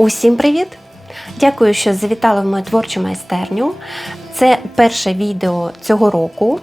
Усім привіт! Дякую, що завітали в мою творчу майстерню. Це перше відео цього року.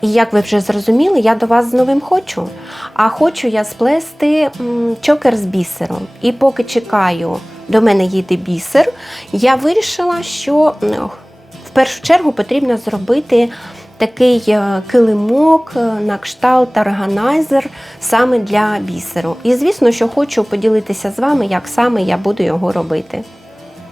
І як ви вже зрозуміли, я до вас з новим хочу. А хочу я сплести чокер з бісером. І поки чекаю, до мене їде бісер, я вирішила, що в першу чергу потрібно зробити такий е, килимок е, на кшталт органайзер саме для бісеру. І звісно, що хочу поділитися з вами, як саме я буду його робити.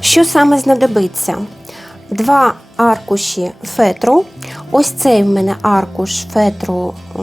Що саме знадобиться? Два аркуші фетру. Ось цей в мене аркуш фетру, е,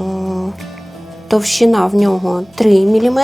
товщина в нього 3 мм.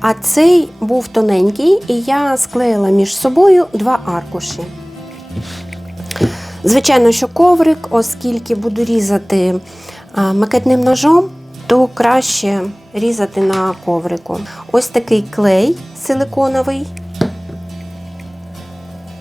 А цей був тоненький, і я склеїла між собою два аркуші. Звичайно, що коврик, оскільки буду різати макетним ножом, то краще різати на коврику. Ось такий клей силиконовий.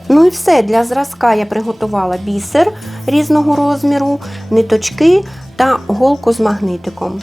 Ну і все, для зразка я приготувала бісер різного розміру, ниточки та голку з магнитиком,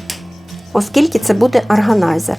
оскільки це буде органайзер.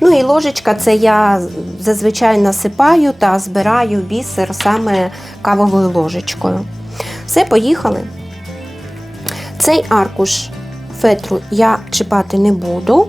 Ну і ложечка це я зазвичай насипаю та збираю бісер саме кавовою ложечкою. Все, поїхали. Цей аркуш фетру я чіпати не буду,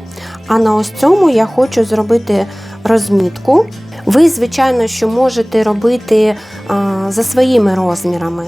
а на ось цьому я хочу зробити розмітку. Ви, звичайно, що можете робити за своїми розмірами,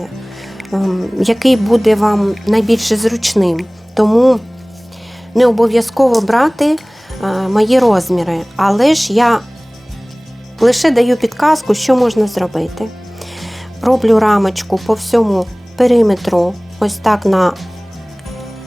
ем, який буде вам найбільше зручним. Тому не обов'язково брати а, мої розміри, але ж я лише даю підказку, що можна зробити. Роблю рамочку по всьому периметру, ось так на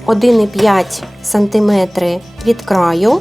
1,5 см від краю.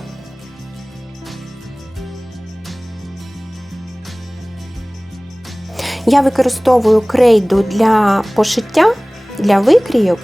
Я використовую крейду для пошиття, для викрійок,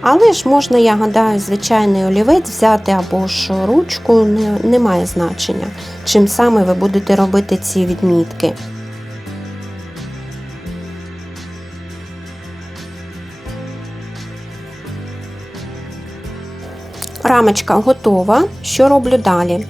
але ж можна, я гадаю, звичайний олівець взяти або ж ручку, не, не має значення, чим саме ви будете робити ці відмітки. Рамочка готова. Що роблю далі?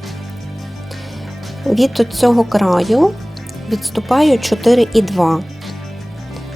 Від цього краю відступаю 4,2.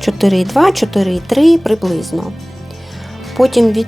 4,2, 4,3 приблизно. Потім від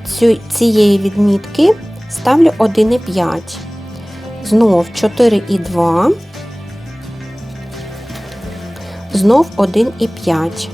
цієї відмітки ставлю 1,5. Знов 4,2. Знов 1,5.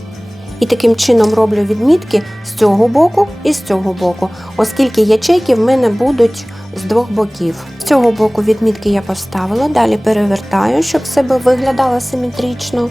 І таким чином роблю відмітки з цього боку і з цього боку, оскільки ячейки в мене будуть з двох боків. З цього боку відмітки я поставила, далі перевертаю, щоб себе виглядало симетрично.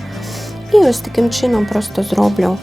І ось таким чином просто зроблю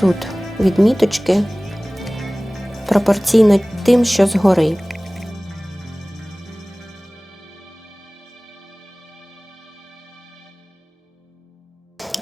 тут відміточки пропорційно тим, що згори.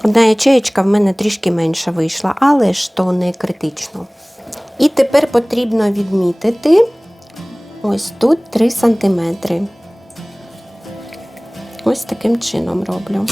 Одна ячеєчка в мене трішки менша вийшла, але ж то не критично. І тепер потрібно відмітити ось тут 3 см. Ось таким чином роблю.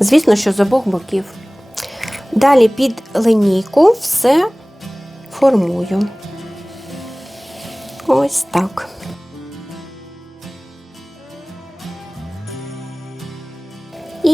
Звісно, що з обох боків. Далі під линійку все формую. Ось так.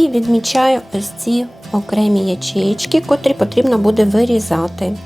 Відмічаю ось ці окремі ячеєчки, котрі потрібно буде вирізати.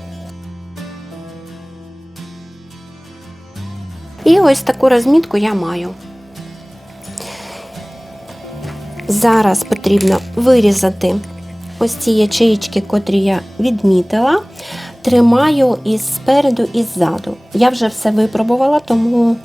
І ось таку розмітку я маю. Зараз потрібно вирізати ось ці ячеїчки, котрі я відмітила. Тримаю і спереду, і ззаду. Я вже все випробувала, тому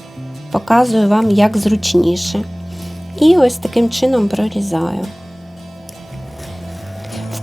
показую вам, як зручніше. І ось таким чином прорізаю.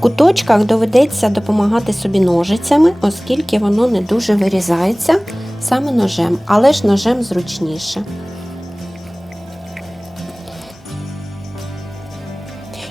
Куточках доведеться допомагати собі ножицями, оскільки воно не дуже вирізається саме ножем, але ж ножем зручніше.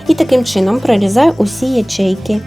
І таким чином прорізаю усі ячейки.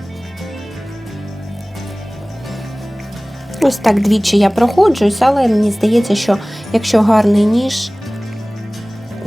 Ось так двічі я проходжусь, але мені здається, що якщо гарний ніж,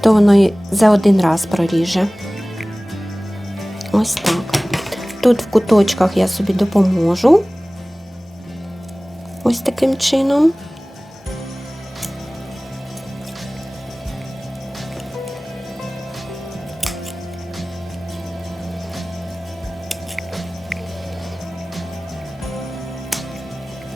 то воно і за один раз проріже. Ось так. Тут в куточках я собі допоможу. Ось таким чином.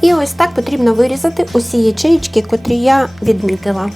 І ось так потрібно вирізати усі ячеїчки, котрі я відмітила.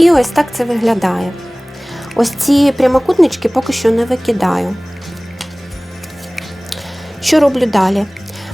І ось так це виглядає. Ось ці прямокутнички поки що не викидаю. Що роблю далі?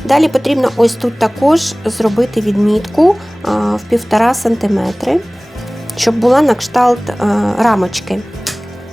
Далі потрібно ось тут також зробити відмітку в 1,5 см, щоб була на кшталт рамочки.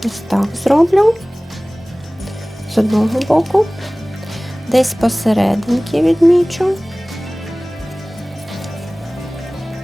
Ось так зроблю з одного боку, десь посерединки відмічу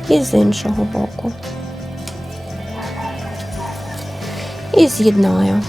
і з іншого боку. І з'єднаю.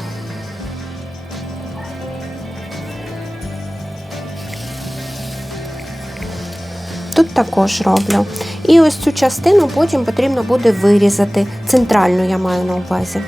Тут також роблю. І ось цю частину потім потрібно буде вирізати. Центральну я маю на увазі.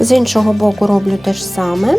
З іншого боку роблю те ж саме.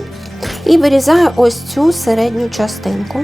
І вирізаю ось цю середню частинку.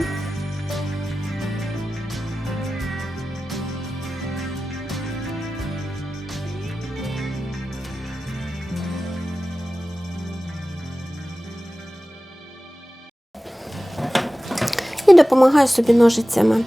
Допомагаю собі ножицями.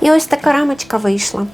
І ось така рамочка вийшла.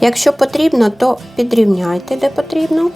Якщо потрібно, то підрівняйте, де потрібно,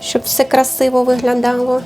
щоб все красиво виглядало.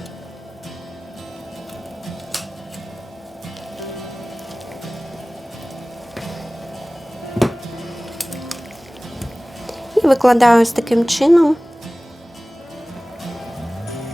І викладаю ось таким чином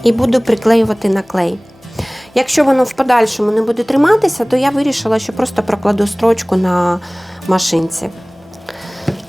і буду приклеювати на клей. Якщо воно в подальшому не буде триматися, то я вирішила, що просто прокладу строчку на машинці.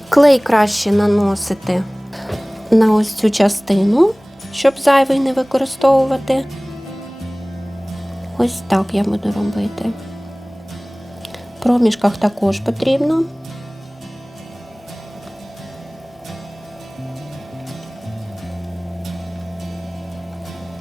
Клей краще наносити на ось цю частину, щоб зайвий не використовувати. Ось так я буду робити. В проміжках також потрібно.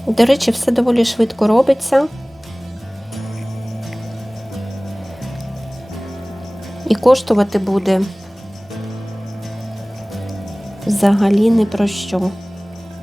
До речі, все доволі швидко робиться. І коштувати буде взагалі не про що.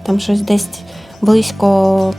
Там щось десь близько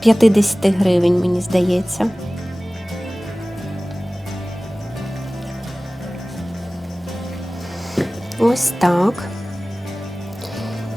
50 гривень, мені здається. Ось так.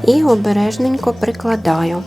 І обережненько прикладаю.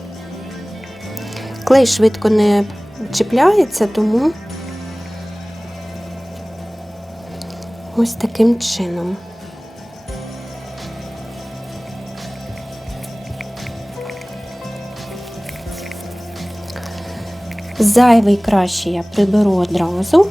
Клей швидко не чіпляється, тому ось таким чином. Зайвий краще я приберу одразу.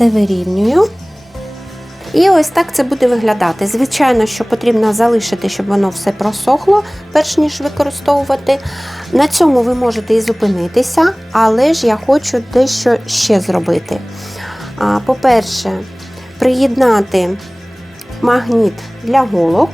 Все вирівнюю. І ось так це буде виглядати. Звичайно, що потрібно залишити, щоб воно все просохло, перш ніж використовувати. На цьому ви можете і зупинитися, але ж я хочу дещо ще зробити. По-перше, приєднати магніт для голок,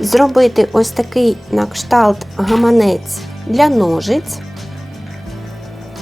зробити ось такий на кшталт гаманець для ножиць.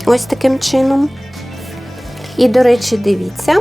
Ось таким чином. І, до речі, дивіться,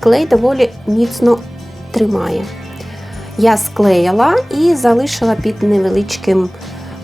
клей доволі міцно тримає. Я склеїла і залишила під невеличким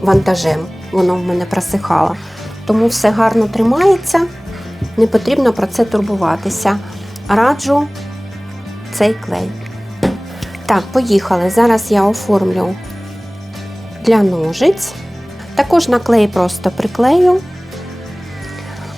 вантажем. Воно в мене просихало. Тому все гарно тримається, не потрібно про це турбуватися. Раджу цей клей. Так, поїхали. Зараз я оформлю для ножиць. Також на клей просто приклею.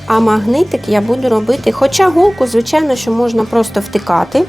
А магнитик я буду робити, хоча голку, звичайно, що можна просто втикати.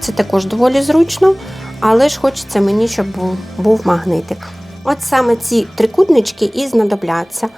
Це також доволі зручно, але ж хочеться мені, щоб був, був магнитик. От саме ці трикутнички і знадобляться.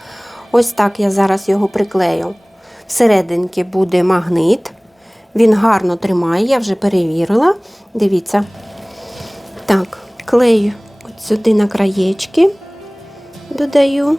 Ось так я зараз його приклею. Всерединки буде магнит. Він гарно тримає, я вже перевірила. Дивіться. Так, клею Сюди на краєчки додаю.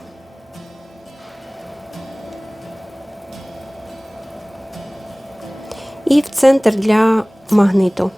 Центр для магниту.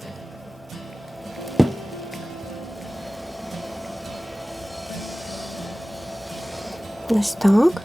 Ось так.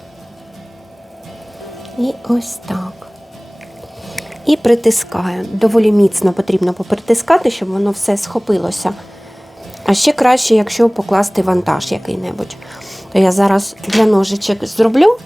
І ось так. І притискаю. Доволі міцно потрібно попритискати, щоб воно все схопилося. А ще краще, якщо покласти вантаж який-небудь. То я зараз для ножичок зроблю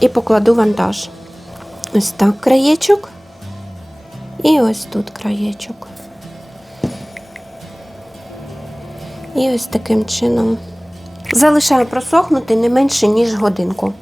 і покладу вантаж. Ось так краєчок. І ось тут краєчок. І ось таким чином. Залишаю просохнути не менше, ніж годинку.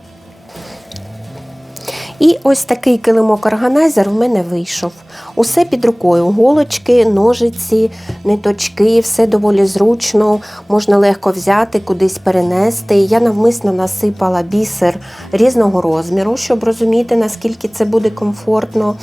І ось такий килимок-органайзер в мене вийшов. Усе під рукою: голочки, ножиці, ниточки, все доволі зручно, можна легко взяти, кудись перенести. Я навмисно насипала бісер різного розміру, щоб розуміти, наскільки це буде комфортно.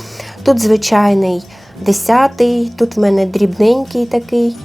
Тут звичайний десятий, тут в мене дрібненький такий,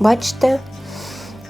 бачите?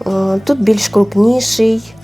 Е, Тут більш крупніший.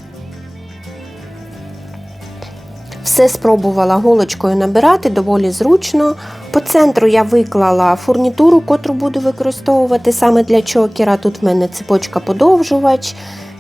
Все спробувала голочкою набирати, доволі зручно. По центру я виклала фурнітуру, котру буду використовувати саме для чокера. Тут в мене цепочка подовжувач,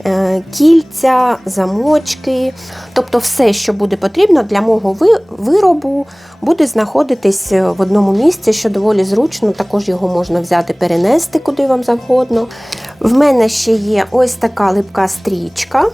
е, кільця, замочки. Тобто все, що буде потрібно для мого виробу, буде знаходитись в одному місці, що доволі зручно. Також його можна взяти, перенести куди вам завгодно. В мене ще є ось така липка стрічка.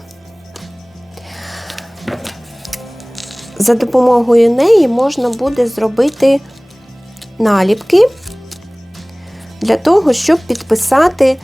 За допомогою неї можна буде зробити наліпки для того, щоб підписати,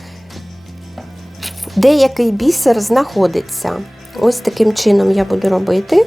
де який бісер знаходиться. Ось таким чином я буду робити.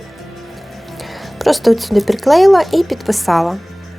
Просто от сюди приклеїла і підписала.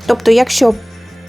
Тобто, якщо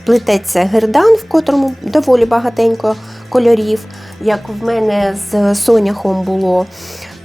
плететься гердан, в котрому доволі багатенько кольорів, як в мене з соняхом було,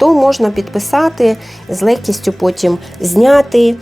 то можна підписати, з легкістю потім зняти.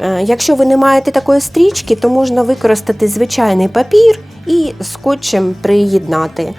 Е, Якщо ви не маєте такої стрічки, то можна використати звичайний папір і скотчем приєднати.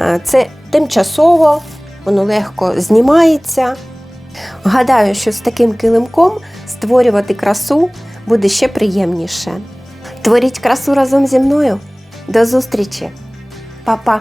Е, Це тимчасово, воно легко знімається. Гадаю, що з таким килимком створювати красу буде ще приємніше. Творіть красу разом зі мною. До зустрічі! Па-па!